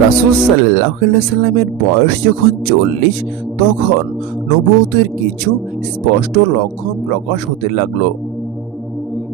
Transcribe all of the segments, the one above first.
রাসুল সাল্লামের বয়স যখন চল্লিশ, তখন নবুয়তের কিছু স্পষ্ট লক্ষণ প্রকাশ হতে লাগল।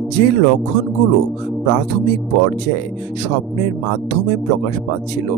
যে লক্ষণগুলো প্রাথমিক পর্যায়ে স্বপ্নের মাধ্যমে প্রকাশ পাচ্ছিল।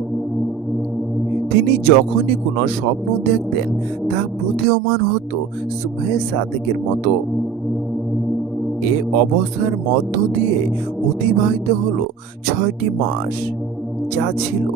তিনি যখনই কোনো স্বপ্ন দেখতেন, তা প্রতীয়মান হতো সুবহে সাদেকের মতো। এ অবস্থার মধ্য দিয়ে অতিবাহিত হলো ছয়টি মাস, যা ছিল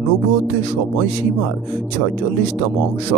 নবুয়তের সময়সীমার ছয়চল্লিশতম অংশ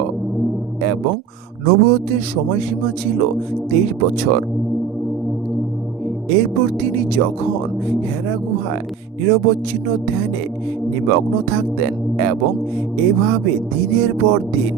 এবং নবুয়তের সময়সীমা ছিল তেইশ বছর। এরপর তিনি যখন হেরা গুহায় নিরবচ্ছিন্ন ধ্যানে নিমগ্ন থাকতেন এবং এভাবে দিনের পর দিন,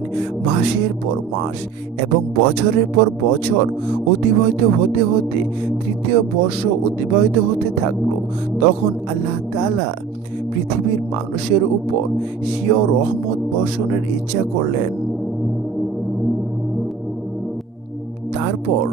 মাসের পর মাস এবং বছরের পর বছর অতিবাহিত হতে হতে, তৃতীয় বর্ষ অতিবাহিত হতে থাকল। তখন আল্লাহ তালা পৃথিবীর মানুষের উপর স্বীয় রহমত বর্ষণের ইচ্ছা করলেন। তারপর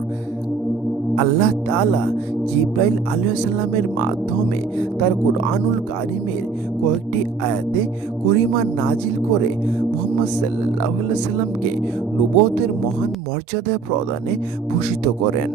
আল্লাহ তালা জিব্রাইল আলহামের মাধ্যমে তার কুরআনুল কারিমের কয়েকটি আয়াতে করিমা নাজিল করে মোহাম্মদ সাল্লাহ সাল্লামকে নবতের মহান মর্যাদা প্রদানে ভূষিত করেন।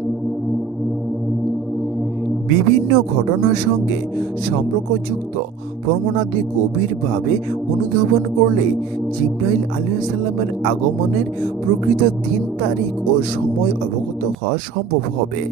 বিভিন্ন ঘটনার সঙ্গে সম্পর্কযুক্ত প্রমাণাদি গভীরভাবে অনুধাবন করলে জিব্রাইল আলাইসাল্লামের আগমনের প্রকৃত দিন, তারিখ ও সময় অবগত হওয়া সম্ভব হবে।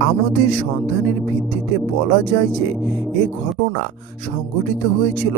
আমাদের সন্ধানের ভিত্তিতে বলা যায় যে এ ঘটনা সংঘটিত হয়েছিল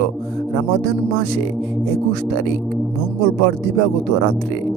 রামাদান মাসে একুশ তারিখ, মঙ্গলবার দিবাগত রাত্রে।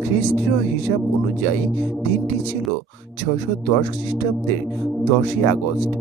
খ্রিস্টীয় হিসাব অনুযায়ী দিনটি ছিল ছয়শো দশ খ্রিস্টাব্দের দশই আগস্ট।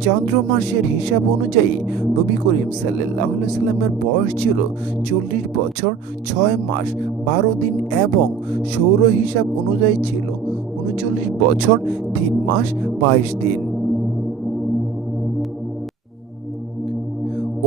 চন্দ্র মাসের হিসাব অনুযায়ী নবী করিম সাল্লাহ সাল্লামের বয়স ছিল চল্লিশ বছর ছয় মাস বারো দিন এবং সৌর হিসাব অনুযায়ী ছিল উনচল্লিশ বছর তিন মাস বাইশ দিন।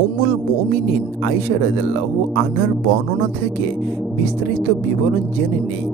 উম্মুল মুমিনিন আয়েশা রাদিয়াল্লাহু আনহার বর্ণনা থেকে বিস্তারিত বিবরণ জেনে নেই।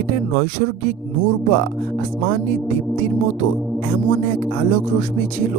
এটা নৈসর্গিক নূর বা আসমানি দীপ্তির মতো এমন এক আলোক রশ্মি ছিল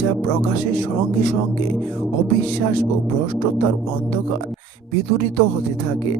যা প্রকাশের সঙ্গে সঙ্গে অবিশ্বাস ও ভ্রষ্টতার অন্ধকার বিদূরিত হতে থাকে।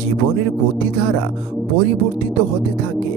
জীবনের গতিধারা পরিবর্তিত হতে থাকে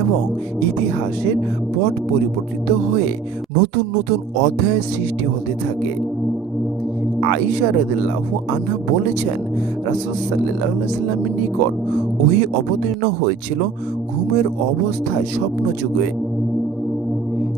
এবং ইতিহাসের পট পরিবর্তিত হয়ে নতুন নতুন অধ্যায়ের সৃষ্টি হতে থাকে। আইসা রাদিল্লাহু আনহা বলেছেন, রাসূল সাল্লামের নিকট ওহি অবতীর্ণ হয়েছিল ঘুমের অবস্থায় স্বপ্ন যুগে।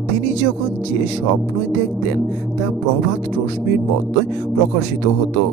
তিনি যখন যে স্বপ্নই দেখতেন, তা প্রভাত রশ্মির মতোই প্রকাশিত হতো।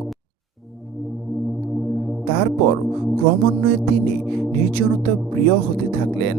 তারপর ক্রমান্বয়ে তিনি নির্জনতা প্রিয় হতে থাকলেন।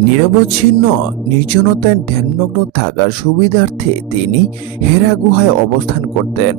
নিরবচ্ছিন্ন নির্জনতায় ধ্যানমগ্ন থাকার সুবিধার্থে তিনি হেরা গুহায় অবস্থান করতেন।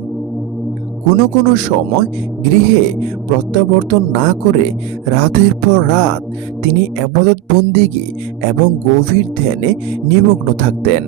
কোনো কোনো সময় গৃহে প্রত্যাবর্তন না করে রাতের পর রাত তিনি আবাদত বন্দিগি এবং গভীর ধ্যানে নিমগ্ন থাকতেন।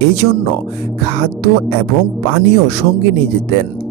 এই জন্য খাদ্য এবং পানীয় সঙ্গে নিয়ে যেতেন।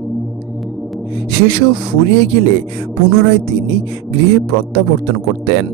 সেসব ফুরিয়ে গেলে পুনরায় তিনি গৃহে প্রত্যাবর্তন করতেন।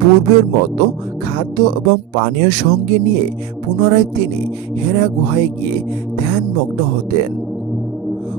পূর্বের মতো খাদ্য এবং পানীয় সঙ্গে নিয়ে পুনরায় তিনি হেরা গুহায় গিয়ে ধ্যানমগ্ন হতেন।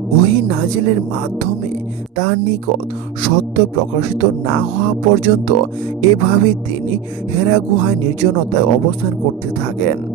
ওই নাজিলের মাধ্যমে তার নিকট সত্য প্রকাশিত না হওয়া পর্যন্ত এভাবে তিনি হেরা গুহায় নির্জনতায় অবস্থান করতে থাকেন।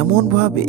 এমনভাবে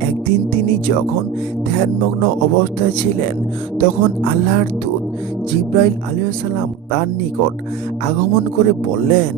একদিন তিনি যখন ধ্যানমগ্ন অবস্থায় ছিলেন, তখন আল্লাহর দূত জিব্রাইল আলিয়াল্লাম তার নিকট আগমন করে বললেন,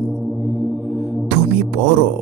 তুমি পড়ো।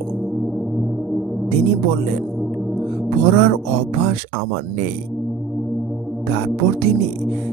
তিনি বললেন, পড়ার অভ্যাস আমার নেই। তারপর তিনি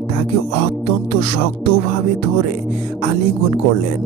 তাকে অত্যন্ত শক্তভাবে ধরে আলিঙ্গন করলেন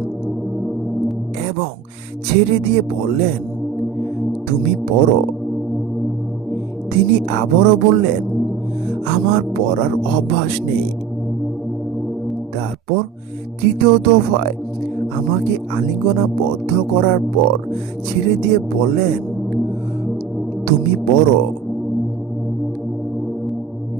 এবং ছেড়ে দিয়ে বললেন, তুমি পড়ো। তিনি আবারও বললেন, আমার পড়ার অভ্যাস নেই। তারপর তৃতীয় দফায় আমাকে আলিঙ্গনা বদ্ধ করার পর ছেড়ে দিয়ে বললেন, তুমি পড়ো।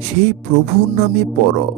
সেই প্রভুর নামে পড়ো,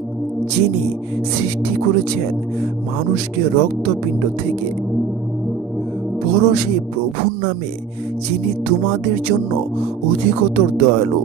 যিনি সৃষ্টি করেছেন মানুষকে রক্তপিণ্ড থেকে। বড় সেই প্রভুর নামে, যিনি তোমাদের জন্য অধিকতর দয়ালু।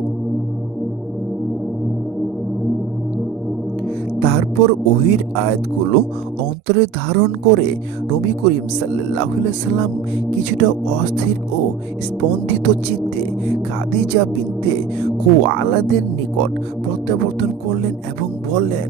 তারপর ওহির আয়াতগুলো অন্তরে ধারণ করে নবী করিম সাল্লাহ সাল্লাম কিছুটা অস্থির ও স্পন্দিত চিত্তে খাদিজা বিনতে কো আলাদের নিকট প্রত্যাবর্তন করলেন এবং বললেন,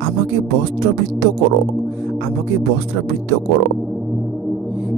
আমাকে বস্ত্রাবৃত্ত করো, আমাকে বস্ত্রাবৃত্ত করো।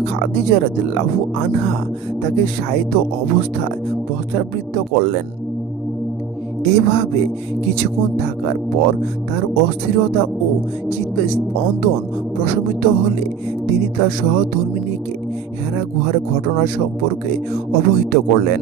খাদিজা রাদিল্লাহু আনহা তাকে সাহিত্য অবস্থায় বস্ত্রাবৃত্ত করলেন। এভাবে কিছুক্ষণ থাকার পর তার অস্থিরতা ও চিত্ত স্পন্দন প্রশমিত হলে তিনি তার সহধর্মিনীকে হেরা গুহার ঘটনা সম্পর্কে অবহিত করলেন।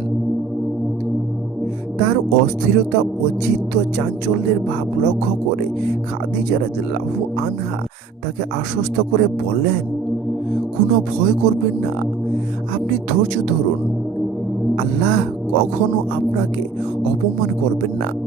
তার অস্থিরতা ও চিত্ত চাঞ্চল্যের ভাব লক্ষ্য করে খাদিজা রাদিয়াল্লাহু আনহা তাকে আশ্বস্ত করে বললেন কোনো ভয় করবেন না। আপনি ধৈর্য ধরুন। আল্লাহ কখনো আপনাকে অপমান করবেন না।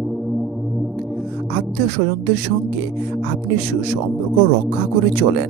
আত্মীয় স্বজনদের সঙ্গে আপনি সুসম্পর্ক রক্ষা করে চলেন।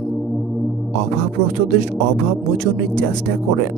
অভাবগ্রস্তদের অভাব মোচনের চেষ্টা করেন।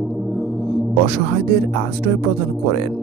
অসহায়দের আশ্রয় প্রদান করেন।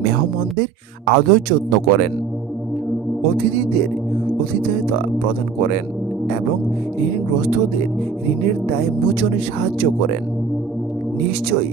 মেহমানদের আদর যত্ন করেন। অতিথিদের অতিথিয়তা প্রদান করেন। এবং ঋণগ্রস্তদের ঋণের দায় মোচনে সাহায্য করেন। নিশ্চয়ই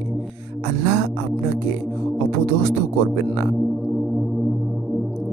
আল্লাহ আপনাকে অপদস্থ করবেন না।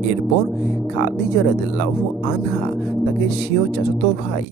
এরপর খাদিজা রাদিয়াল্লাহু আনহা তাকে স্বীয় চাচাতো ভাই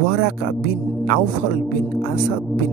Waraqa bin Naufal bin Asad bin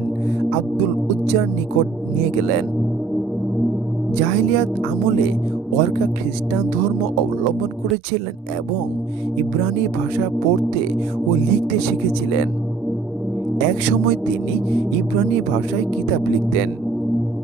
Abdul উজ্জার নিকট নিয়ে গেলেন। জাহিলিয়াত আমলে ওয়ারকা খ্রিস্টান ধর্ম অবলম্বন করেছিলেন এবং ইব্রানি ভাষা পড়তে ও লিখতে শিখেছিলেন। এক সময় তিনি ইব্রানি ভাষায় কিতাব লিখতেন।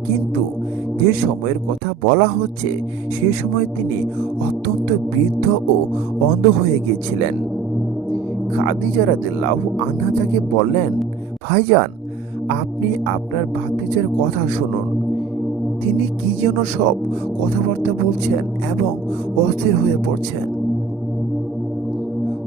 কিন্তু যে সময়ের কথা বলা হচ্ছে, সে সময় তিনি অত্যন্ত বৃদ্ধ ও অন্ধ হয়ে গিয়েছিলেন। খাদিজা রাদিয়াল্লাহু আনহা তাকে বললেন, ভাইজান, আপনি আপনার ভাতিজার কথা শুনুন। তিনি কি যেন সব কথাবার্তা বলছেন এবং অস্থির হয়ে পড়ছেন।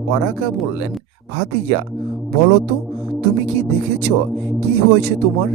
অরাকা বললেন, ভাতিজা, বলো তো, তুমি কি দেখেছ? কি হয়েছে তোমার?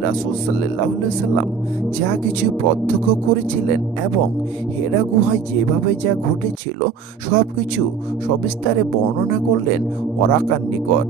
রাসুল সাল্লাহ সাল্লাম যা কিছু প্রত্যক্ষ করেছিলেন এবং হেরা গুহায় যেভাবে যা ঘটেছিল, সবকিছু সবিস্তারে বর্ণনা করলেন ওরাকার নিকট।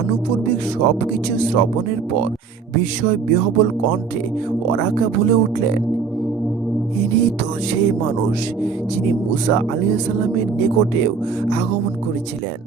আনুপূর্বিক সবকিছু শ্রবণের পর বিস্ময় বিহবল কণ্ঠে ওরাকা বলে উঠলেন ইনি তো সেই মানুষ যিনি মুসা আলিয়া সাল্লামের নিকটেও আগমন করেছিলেন।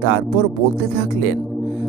তারপর বলতে থাকলেন,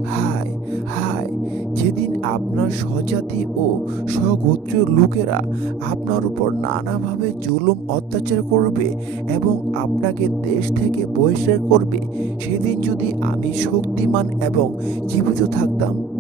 হায় হায়, যেদিন আপনার স্বজাতি ও স্বগোত্রীয় লোকেরা আপনার উপর নানাভাবে জুলুম অত্যাচার করবে এবং আপনাকে দেশ থেকে বহিষ্কার করবে, সেদিন যদি আমি শক্তিমান এবং জীবিত থাকতাম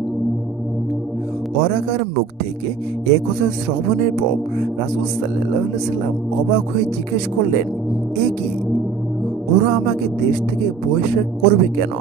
অরাকার মুখ থেকে এ কথা শ্রবণের পর রাসুল সাল্লাম অবাক হয়ে জিজ্ঞেস করলেন, এ কি? ওরা আমাকে দেশ থেকে বহিষ্কার করবে কেন?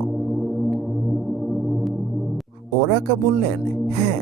ওরাকা বললেন হ্যাঁ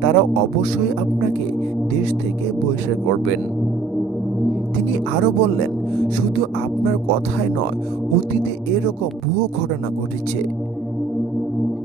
তারা অবশ্যই আপনাকে দেশ থেকে বহিষ্কার করবেন। তিনি আরও বললেন, শুধু আপনার কথাই নয়, অতীতে এরকম বহু ঘটনা ঘটেছে।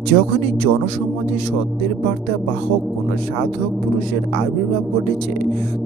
যখনই জনসমাজে সত্যের বার্তা বাহক কোনো সাধক পুরুষের আবির্ভাব ঘটেছে,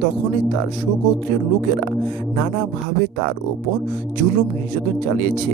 তখনই তার সুগোত্রের লোকেরা নানাভাবে তার উপর জুলুম নির্যাতন চালিয়েছে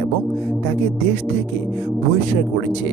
এবং তাকে দেশ থেকে বহিষ্কার করেছে।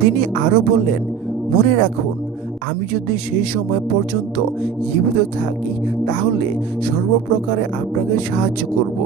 তিনি আরও বললেন, মনে রাখুন, আমি যদি সেই সময় পর্যন্ত জীবিত থাকি, তাহলে সর্বপ্রকারে আপনাকে সাহায্য করব।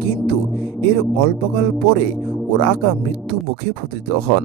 কিন্তু এর অল্পকাল পরে ওরাকা মৃত্যু মুখে পতিত হন।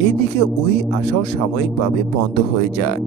এদিকে ওই আশাও সাময়িকভাবে বন্ধ হয়ে যায়।